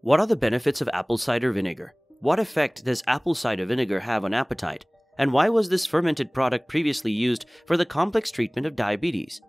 What are the benefits of apple cider vinegar? What effect does apple cider vinegar have on appetite? And why was this fermented product previously used for the complex treatment of diabetes?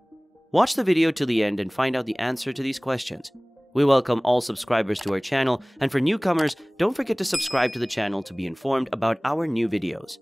Watch the video to the end and find out the answer to these questions. We welcome all subscribers to our channel, and for newcomers, don't forget to subscribe to the channel to be informed about our new videos.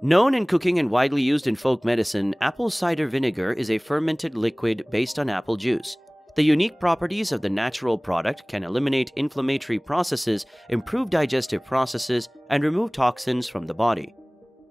Known in cooking and widely used in folk medicine, apple cider vinegar is a fermented liquid based on apple juice. The unique properties of the natural product can eliminate inflammatory processes, improve digestive processes, and remove toxins from the body.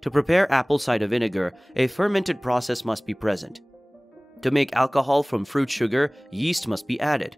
To prepare apple cider vinegar, a fermented process must be present. To make alcohol from fruit sugar, yeast must be added.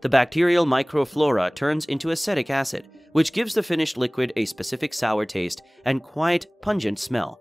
The bacterial microflora turns into acetic acid, which gives the finished liquid a specific sour taste and quiet, pungent smell.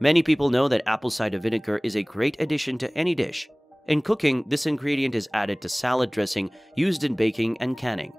Many people know that apple cider vinegar is a great addition to any dish. In cooking, this ingredient is added to salad dressing used in baking and canning.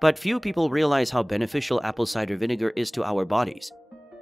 But few people realize how beneficial apple cider vinegar is to our bodies.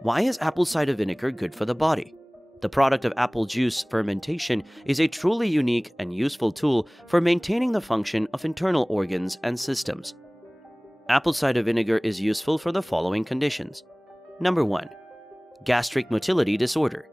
Why is apple cider vinegar good for the body? The product of apple juice fermentation is a truly unique and useful tool for maintaining the function of internal organs and systems. Apple cider vinegar is useful for the following conditions. Number 1. Gastric motility disorder.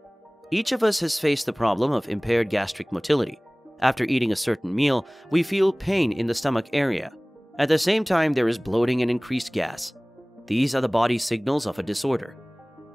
Each of us has faced the problem of impaired gastric motility. After eating a certain meal, we feel pain in the stomach area. At the same time, there is bloating and increased gas. These are the body's signals of a disorder.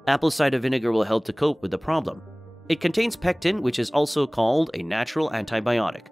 Apple cider vinegar will help to cope with the problem. It contains pectin, which is also called a natural antibiotic.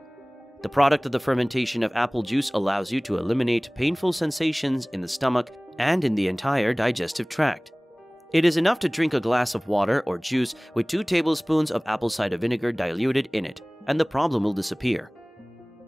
The product of the fermentation of apple juice allows you to eliminate painful sensations in the stomach and in the entire digestive tract. It is enough to drink a glass of water or juice with 2 tablespoons of apple cider vinegar diluted in it and the problem will disappear.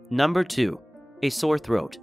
Number 2. A sore throat.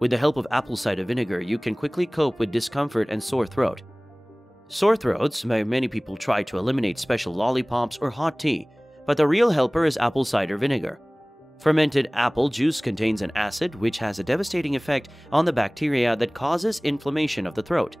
With the help of apple cider vinegar, you can quickly cope with discomfort and sore throat. Sore throats, may many people try to eliminate special lollipops or hot tea, but the real helper is apple cider vinegar. Fermented apple juice contains an acid which has a devastating effect on the bacteria that causes inflammation of the throat.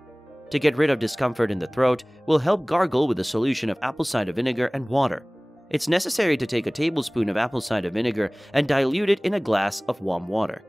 To get rid of discomfort in the throat, will help gargle with a solution of apple cider vinegar and water. It's necessary to take a tablespoon of apple cider vinegar and dilute it in a glass of warm water.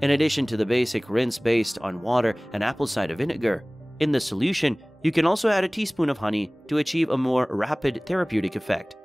In addition to the basic rinse based on water and apple cider vinegar, in the solution, you can also add a teaspoon of honey to achieve a more rapid therapeutic effect.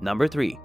Number 3.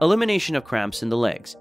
Elimination of cramps in the legs.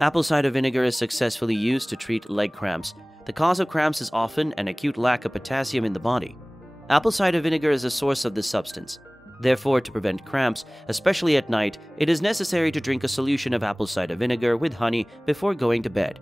Apple cider vinegar is successfully used to treat leg cramps. The cause of cramps is often an acute lack of potassium in the body. Apple cider vinegar is a source of this substance. Therefore, to prevent cramps, especially at night, it is necessary to drink a solution of apple cider vinegar with honey before going to bed.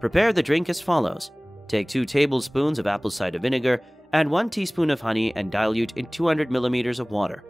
Prepare the drink as follows. Take 2 tablespoons of apple cider vinegar, add 1 teaspoon of honey and dilute in 200 milliliters of water.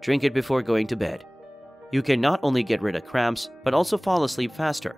Drink it before going to bed. You can not only get rid of cramps, but also fall asleep faster.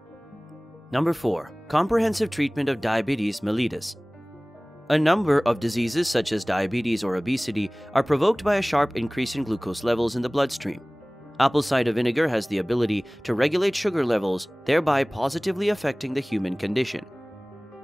Number 4. Comprehensive treatment of diabetes mellitus. A number of diseases such as diabetes or obesity are provoked by a sharp increase in glucose levels in the bloodstream. Apple cider vinegar has the ability to regulate sugar levels, thereby positively affecting the human condition.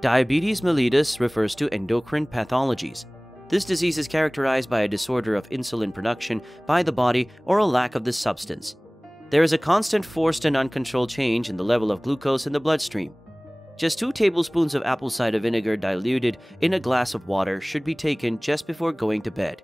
Diabetes mellitus refers to endocrine pathologies. This disease is characterized by a disorder of insulin production by the body or a lack of this substance. There is a constant forced and uncontrolled change in the level of glucose in the bloodstream. Just 2 tablespoons of apple cider vinegar diluted in a glass of water should be taken just before going to bed.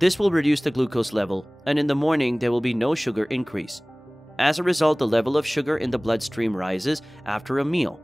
This will reduce the glucose level, and in the morning there will be no sugar increase. As a result, the level of sugar in the bloodstream rises after a meal.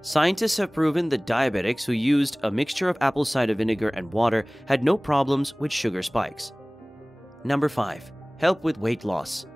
Scientists have proven that diabetics who used a mixture of apple cider vinegar and water had no problems with sugar spikes. Number 5. Help with weight loss.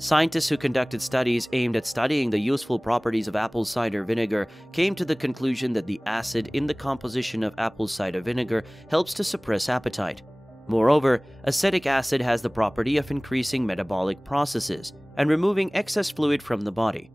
Scientists who conducted studies aimed at studying the useful properties of apple cider vinegar came to the conclusion that the acid in the composition of apple cider vinegar helps to suppress appetite. Moreover, acetic acid has the property of increasing metabolic processes and removing excess fluid from the body.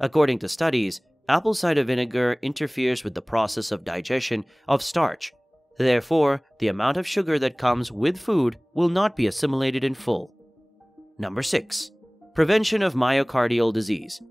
According to studies, apple cider vinegar interferes with the process of digestion of starch. Therefore, the amount of sugar that comes with food will not be assimilated in full. Number 6. Prevention of myocardial disease.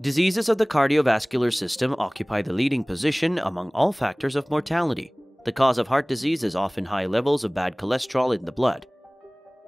Diseases of the cardiovascular system occupy the leading position among all factors of mortality. The cause of heart disease is often high levels of bad cholesterol in the blood.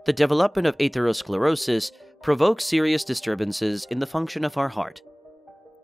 The development of atherosclerosis provokes serious disturbances in the function of our heart.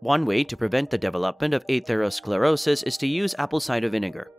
One way to prevent the development of atherosclerosis is to use apple cider vinegar.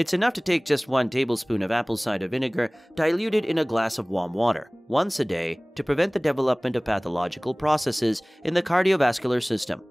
It's enough to take just one tablespoon of apple cider vinegar diluted in a glass of warm water once a day to prevent the development of pathological processes in the cardiovascular system.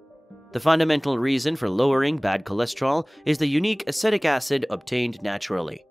The fundamental reason for lowering bad cholesterol is the unique acetic acid obtained naturally.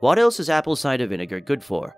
What else is apple cider vinegar good for?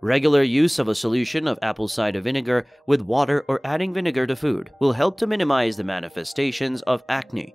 Regular use of a solution of apple cider vinegar with water or adding vinegar to food will help to minimize the manifestations of acne.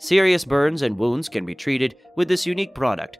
Serious burns and wounds can be treated with this unique product.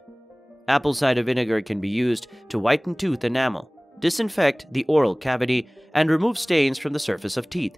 Apple cider vinegar can be used to whiten tooth enamel, disinfect the oral cavity, and remove stains from the surface of teeth.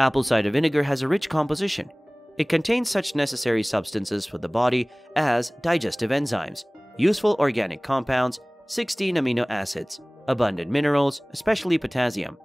Apple cider vinegar has a rich composition. It contains such necessary substances for the body as digestive enzymes, useful organic compounds, 16 amino acids, abundant minerals, especially potassium.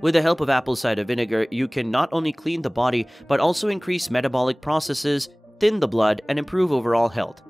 With the help of apple cider vinegar, you can not only clean the body but also increase metabolic processes, thin the blood, and improve overall health.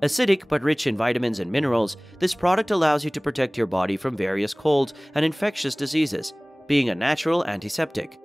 Acidic but rich in vitamins and minerals, this product allows you to protect your body from various colds and infectious diseases, being a natural antiseptic.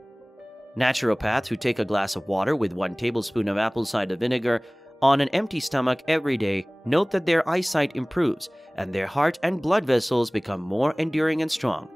Naturopaths who take a glass of water with 1 tablespoon of apple cider vinegar on an empty stomach every day note that their eyesight improves and their heart and blood vessels become more enduring and strong.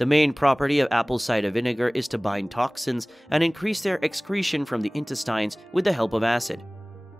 The main property of apple cider vinegar is to bind toxins and increase their excretion from the intestines with the help of acid.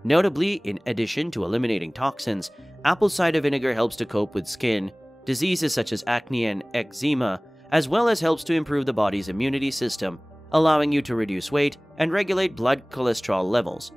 Notably, in addition to eliminating toxins, apple cider vinegar helps to cope with skin, diseases such as acne and eczema, as well as helps to improve the body's immunity system, allowing you to reduce weight and regulate blood cholesterol levels.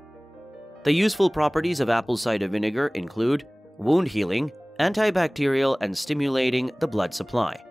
The useful properties of apple cider vinegar include wound healing, antibacterial, and stimulating the blood supply.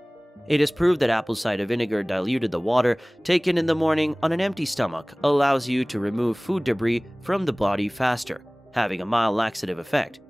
It is proved that apple cider vinegar diluted the water taken in the morning on an empty stomach allows you to remove food debris from the body faster, having a mild laxative effect.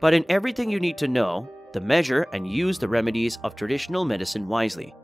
But in everything you need to know, the measure and use the remedies of traditional medicine wisely.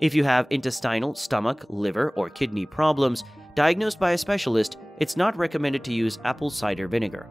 If you have intestinal, stomach, liver, or kidney problems, diagnosed by a specialist, it's not recommended to use apple cider vinegar.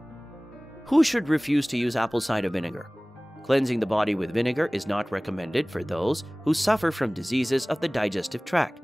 Who should refuse to use apple cider vinegar? Cleansing the body with vinegar is not recommended for those who suffer from diseases of the digestive tract.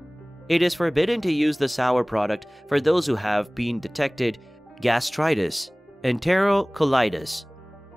It is forbidden to use the sour product for those who have been detected gastritis, enterocolitis,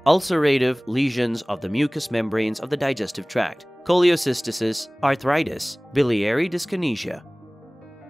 ulcerative lesions of the mucous membranes of the digestive tract, cholecystitis, arthritis, biliary dyskinesia,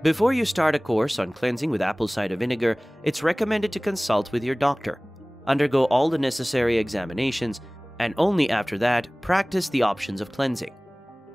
before you start a course on cleansing with apple cider vinegar, it's recommended to consult with your doctor, undergo all the necessary examinations, and only after that, practice the options of cleansing.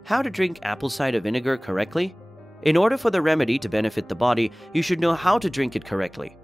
How to drink apple cider vinegar correctly? In order for the remedy to benefit the body, you should know how to drink it correctly.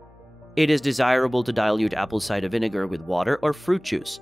It is desirable to dilute apple cider vinegar with water or fruit juice.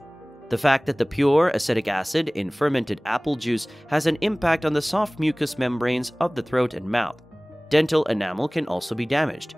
The fact that the pure acetic acid in fermented apple juice has an impact on the soft mucous membranes of the throat and mouth dental enamel can also be damaged.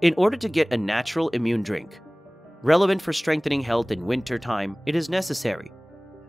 In order to get a natural immune drink, relevant for strengthening health in winter time, it is necessary.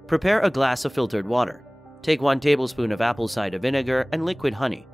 Prepare a glass of filtered water. Take 1 tablespoon of apple cider vinegar and liquid honey.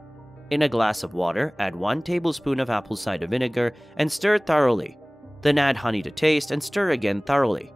In a glass of water, add 1 tablespoon of apple cider vinegar and stir thoroughly. Then add honey to taste and stir again thoroughly.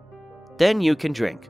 Then you can drink.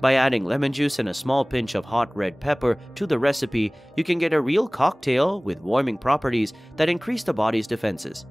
By adding lemon juice and a small pinch of hot red pepper to the recipe, you can get a real cocktail with warming properties that increase the body's defenses.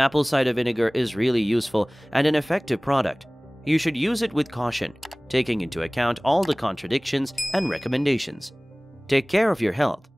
Apple cider vinegar is really useful and an effective product. You should use it with caution, taking into account all the contradictions and recommendations. Take care of your health.